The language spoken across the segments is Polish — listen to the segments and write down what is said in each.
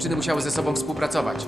Czyny musiały ze sobą współpracować.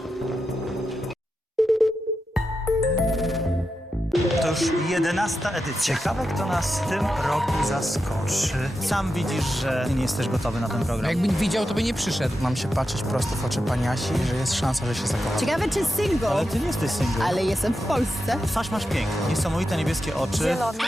To już jedenasta edycja. Ciekawe, kto nas w tym roku zaskoczy. Sam widzisz, że nie jesteś gotowy na ten program. Jakby widział, to by nie przyszedł. Mam się patrzeć prosto w oczy pani Asi, że jest szansa, że się zakocha. Ciekawe czy single, Ale ty nie jesteś single. ale jestem w Polsce. Twarz masz piękną, niesamowite niebieskie oczy. Zielony.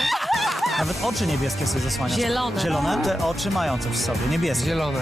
Nawet oczy niebieskie sobie zasłaniasz. Zielone. Zielone? Te oczy mają coś w sobie, niebieskie. Zielone.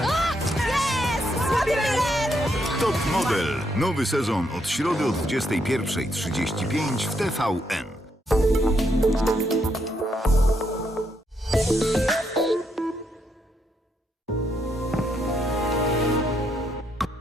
Top Model. Nowy sezon od środy o 21.35 w TVN.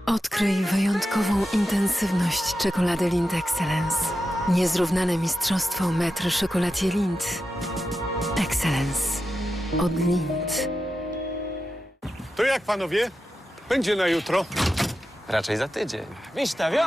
Odkryj wyjątkową intensywność czekolady Lindt Excellence. Niezrównane mistrzostwo metr chocolatier Lindt. Excellence. Od Lindt. To jak panowie? Będzie na jutro. Raczej za tydzień.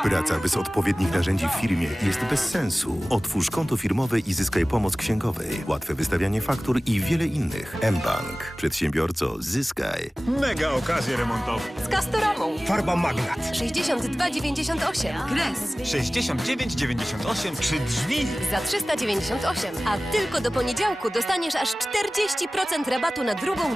Praca bez odpowiednich narzędzi w firmie jest bez sensu. Otwórz konto firmowe i zyskaj pomoc księgowej, łatwe wystawianie faktur i wiele innych. mBank. Przedsiębiorco, zyskaj. Mega okazje remontowe. Z Castorama. Farba Magnat. 62,98. Gres. 69,98 przy drzwi. Za 398. A tylko do poniedziałku dostaniesz aż 40% rabatu na drugą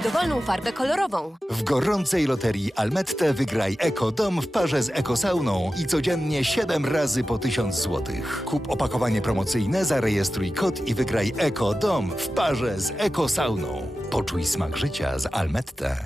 dowolną farbę kolorową. W gorącej loterii Almette wygraj Eko Dom w parze z Ekosauną i codziennie 7 razy po 1000 zł. Kup opakowanie promocyjne, zarejestruj kod i wygraj Eko Dom w parze z Ekosauną. Poczuj smak życia z Almette.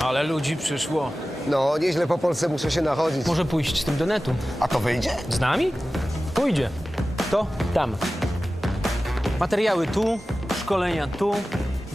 Ale ludzi przyszło. No, nieźle po Polsce muszę się nachodzić. Może pójść z tym do netu. A to wyjdzie? Z nami? Pójdzie. To tam. Materiały tu, szkolenia tu,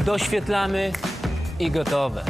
doświetlamy i gotowe.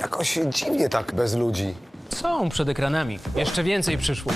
Jakoś dziwnie tak bez ludzi. Są przed ekranami. Jeszcze więcej przyszło.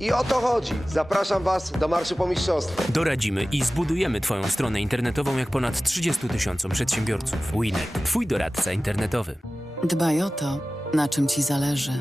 I o to chodzi. Zapraszam was do Marszu po Mistrzostwo. Doradzimy i zbudujemy Twoją stronę internetową jak ponad 30 tysiącom przedsiębiorców. Winet, Twój doradca internetowy. Dbaj o to, na czym Ci zależy.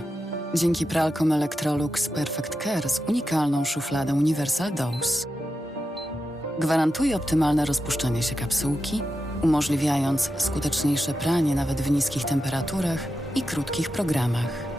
Dzięki pralkom Electrolux Perfect Care z unikalną szufladą Universal Dose. Gwarantuje optymalne rozpuszczenie się kapsułki, umożliwiając skuteczniejsze pranie nawet w niskich temperaturach i krótkich programach.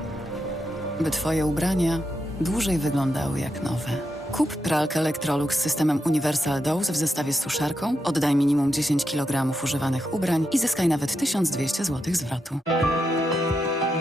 By Twoje ubrania dłużej wyglądały jak nowe. Kup pralkę Electrolux z systemem Universal Dose w zestawie z suszarką, oddaj minimum 10 kg używanych ubrań i zyskaj nawet 1200 zł zwrotu.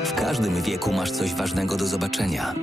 W każdym wieku masz coś ważnego do zobaczenia.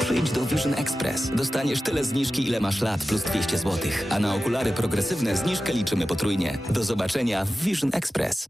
Przyjdź do Vision Express. Dostaniesz tyle zniżki, ile masz lat, plus 200 zł. A na okulary progresywne zniżkę liczymy potrójnie. Do zobaczenia w Vision Express.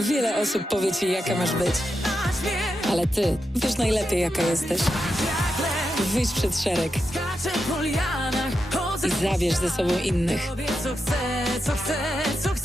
Wiele osób powie Ci, jaka masz być. Ale Ty wiesz najlepiej, jaka jesteś. Wyjdź przed szereg i zabierz ze sobą innych.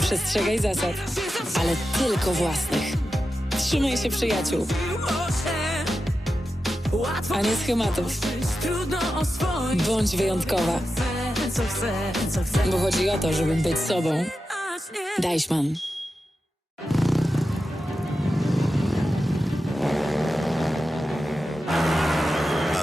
Przestrzegaj zasad, ale tylko własnych. Trzymaj się przyjaciół, a nie schematów. Bądź wyjątkowa, bo chodzi o to, żeby być sobą. Deichmann.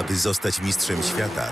Aby zostać mistrzem świata,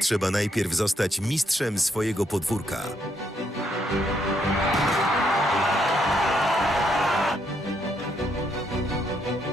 trzeba najpierw zostać mistrzem swojego podwórka.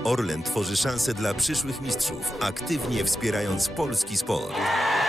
Orlen tworzy szanse dla przyszłych mistrzów, aktywnie wspierając polski sport.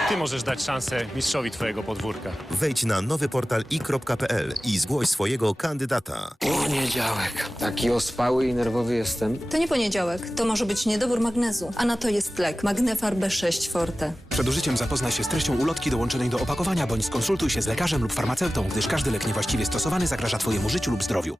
Ty możesz dać szansę mistrzowi twojego podwórka. Wejdź na nowy portal i.pl i zgłoś swojego kandydata. Poniedziałek. Taki ospały i nerwowy jestem. To nie poniedziałek, to może być niedobór magnezu, a na to jest lek Magnefar B6 Forte. Przed użyciem zapoznaj się z treścią ulotki dołączonej do opakowania bądź skonsultuj się z lekarzem lub farmaceutą, gdyż każdy lek niewłaściwie stosowany zagraża Twojemu życiu lub zdrowiu.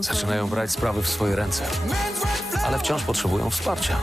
Zaczynają brać sprawy w swoje ręce. Ale wciąż potrzebują wsparcia.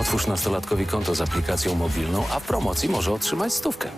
Otwórz nastolatkowi konto z aplikacją mobilną, a w promocji może otrzymać stówkę.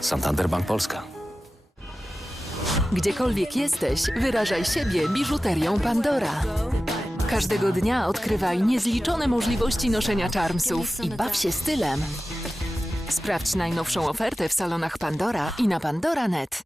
Santander Bank Polska. Gdziekolwiek jesteś, wyrażaj siebie biżuterią Pandora. Każdego dnia odkrywaj niezliczone możliwości noszenia charmsów i baw się stylem. Sprawdź najnowszą ofertę w salonach Pandora i na pandora.net.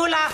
Jula!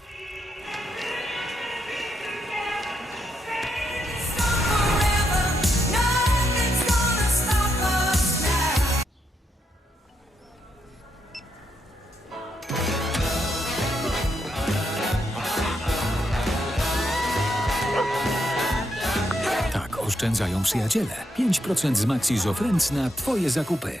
Tak oszczędzają przyjaciele. 5% z Maxi Zofrens na Twoje zakupy.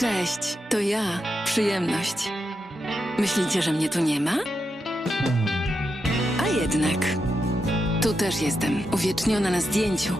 Cześć, to ja. Przyjemność. Myślicie, że mnie tu nie ma? A jednak. Tu też jestem, uwieczniona na zdjęciu.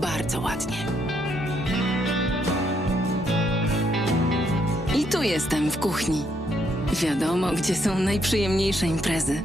Bardzo ładnie. I tu jestem, w kuchni. Wiadomo, gdzie są najprzyjemniejsze imprezy.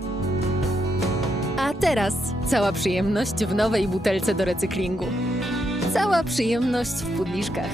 A teraz cała przyjemność w nowej butelce do recyklingu. Cała przyjemność w pudliszkach.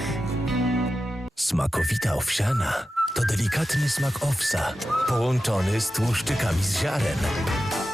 Smakowita owsiana to delikatny smak owsa, połączony z tłuszczykami z ziaren.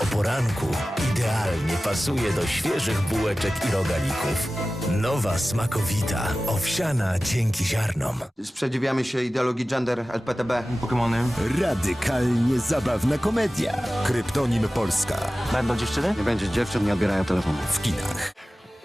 O poranku idealnie pasuje do świeżych bułeczek i rogalików. Nowa smakowita owsiana dzięki ziarnom. Sprzeciwiamy się ideologii gender LPTB. Pokemony. Radykalnie zabawna komedia. Kryptonim Polska. Będą dziewczyny? Nie będzie dziewczyn, nie odbierają telefonu. W kinach.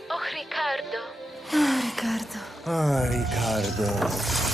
Och, Ricardo. Ricardo. O, Ricardo.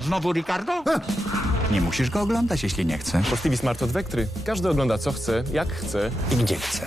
Znowu Ricardo? Nie musisz go oglądać, jeśli nie chcesz. Bo Stevie Smart od Vectry. Każdy ogląda co chce, jak chce. I gdzie chce.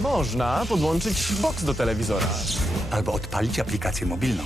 Można podłączyć box do telewizora. Albo odpalić aplikację mobilną.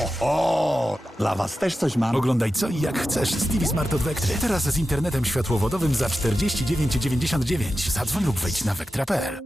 O, o, dla was też coś mam. Oglądaj co i jak chcesz z TV Smart od Vectry. Teraz z internetem światłowodowym za 49,99. Zadzwoń lub wejdź na vectra.pl.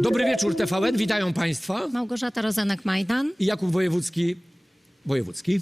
Dobry wieczór TVN, witają Państwa. Małgorzata Rozanak-Majdan. I Jakub Wojewódzki, Wojewódzki.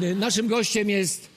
Yy, naszym gościem jest...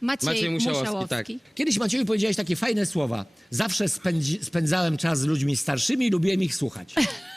Maciej, Maciej Musiałowski, Musiałowski. Kiedyś Macieju powiedziałeś takie fajne słowa. Zawsze spędzi, spędzałem czas z ludźmi starszymi i lubiłem ich słuchać.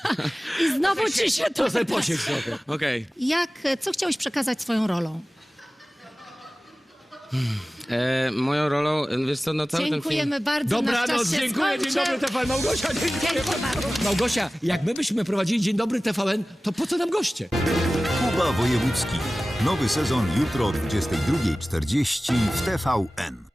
I znowu ci się to... To posiedź trochę. Okej. Jak, co chciałeś przekazać swoją rolą? E, Moją rolą, wiesz co, no cały ten film... Dziękujemy bardzo, nasz Dobranoc, się dziękuję, dzień skończył. dobry TVN. Małgosia, dziękuję. Dziękuję bardzo. Małgosia, jak my byśmy prowadzili Dzień Dobry TVN, to po co nam goście? Kuba Wojewódzki. Nowy sezon jutro o 22.40 w TVN.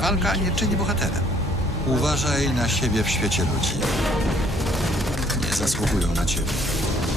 Walka nie czyni bohaterem. Uważaj na siebie w świecie ludzi. Nie zasługują na ciebie.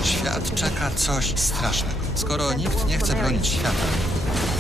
Świat czeka coś strasznego. Skoro nikt nie chce bronić świata,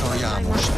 to ja muszę.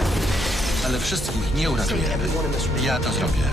Ale wszystkich nie uratujemy. Ja to zrobię.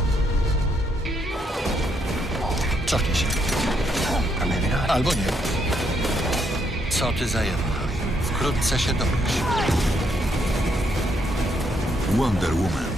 Cofnij się. Albo nie. Co ty za jedna? Wkrótce się dowiesz. Wonder Woman.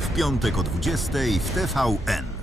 W piątek o 20.00 w TVN.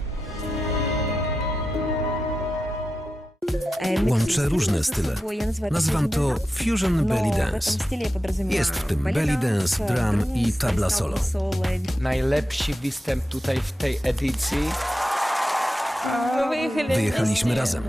Łączę różne style. Nazywam to Fusion Belly Dance. Jest w tym belly dance, drum i tabla solo. Najlepszy występ tutaj w tej edycji. Wyjechaliśmy razem.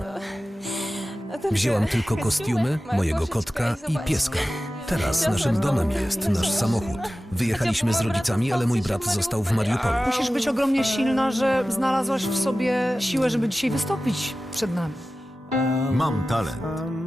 Wzięłam tylko kostiumy, mojego kotka i pieska. Teraz naszym domem jest nasz samochód. Wyjechaliśmy z rodzicami, ale mój brat został w Mariupolu. Musisz być ogromnie silna, że znalazłaś w sobie siłę, żeby dzisiaj wystąpić przed nami. Mam talent.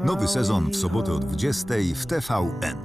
Nowy sezon w sobotę o 20.00 w TVN.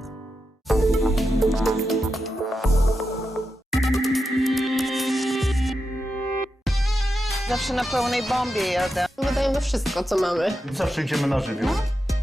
Zawsze na pełnej bombie jadę. Wydajemy wszystko, co mamy. Zawsze idziemy na żywioł.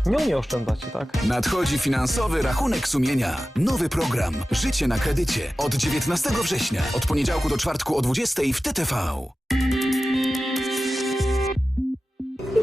Nią nie oszczędzacie, tak? Nadchodzi finansowy rachunek sumienia. Nowy program Życie na kredycie od 19 września. Od poniedziałku do czwartku o 20 w TTV.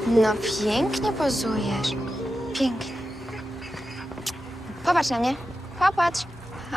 No pięknie pozujesz. Pięknie. Popatrz na mnie. Popatrz.